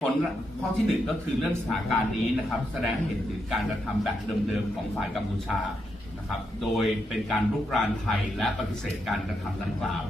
ผลข้อที่หนึ่งก็คือเรื่องสถานการณ์นี้นะครับ แสดงให้เห็นถึงการกระทำแบบเดิมๆของฝ่ายกัมพูชานะครับ โดยเป็นการรุกรานไทยและปฏิเสธการกระทำดังกล่าว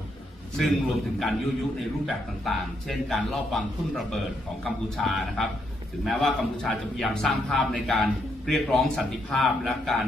ซึ่งรวมถึงการยุยุในรูปแบบต่างๆ เช่น การลอบวางทุ่นระเบิดของกัมพูชานะครับ ถึงแม้ว่ากัมพูชาจะพยายามสร้างภาพในการเรียกร้องสันติภาพและการ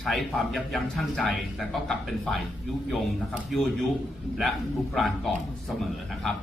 ใช้ความยับยั้งชั่งใจ แต่ก็กลับเป็นฝ่ายยุยงนะครับยั่วยุและรุกรานก่อนเสมอนะครับ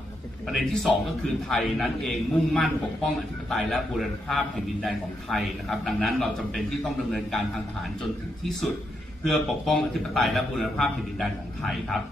ประเด็นที่ 2 ก็คือไทยนั้นเองมุ่งมั่นปกป้องอธิปไตยและบูรณภาพแห่งดินแดนของไทยนะครับ ดังนั้นเราจำเป็นที่ต้องดำเนินการทางทหารจนถึงที่สุด เพื่อปกป้องอธิปไตยและบูรณภาพแห่งดินแดนของไทยครับ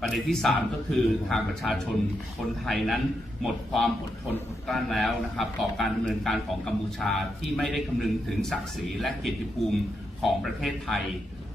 ประเด็นที่ 3 ก็คือทางประชาชนคนไทยนั้น หมดความอดทนอดกลั้นแล้วนะครับ ต่อการดำเนินการของกัมพูชาที่ไม่ได้คำนึงถึงศักดิ์ศรีและเกียรติภูมิ ของประเทศไทย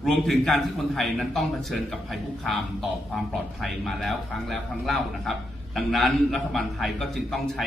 รวมถึงการที่คนไทยนั้นต้องเผชิญกับภัยคุกคามต่อความปลอดภัยมาแล้วครั้งแล้วครั้งเล่านะครับ ดังนั้นรัฐบาลไทยก็จึงต้องใช้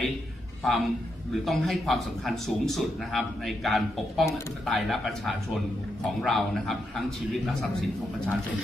ความหรือต้องให้ความสำคัญสูงสุดนะครับ ในการปกป้องอธิปไตยและประชาชนของเรานะครับ ทั้งชีวิตและทรัพย์สินของประชาชน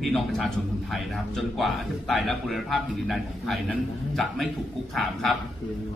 พี่น้องประชาชนคนไทยนะครับ จนกว่าอธิปไตยและบูรณภาพแห่งดินแดนของไทยนั้น จะไม่ถูกคุกคามครับ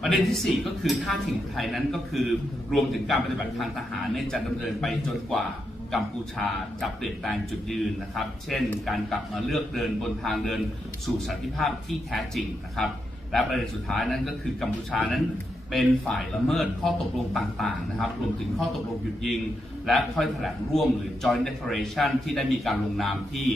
ประเด็นทีสี่4 ก็คือท่าทีของไทยนั้นก็คือรวมถึงการปฏิบัติทางทหารเนี่ยจะดำเนินไปจนกว่า กัมพูชาจะเปลี่ยนแปลงจุดยืนนะครับ เช่น การกลับมาเลือกเดินบนทางเดินสู่สันติภาพที่แท้จริงนะครับ และประเด็นสุดท้ายนั้นก็คือกัมพูชานั้นเป็นฝ่ายละเมิดข้อตกลงต่างๆนะครับ รวมถึงข้อตกลงหยุดยิง และถ้อยแถลงร่วมหรือ joint declaration ที่ได้มีการลงนามที่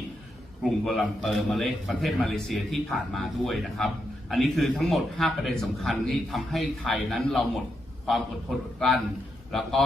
กรุงกัวลัมเปอร์มาเลประเทศมาเลเซียที่ผ่านมาด้วยนะครับ อันนี้คือทั้งหมด 5 ประเด็นสำคัญที่ทำให้ไทยนั้นเราหมดความอดทนอดกลั้น แล้วก็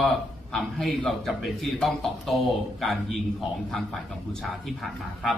ทำให้เราจำเป็นที่จะต้องตอบโต้การยิงของทางฝ่ายกัมพูชาที่ผ่านมาครับ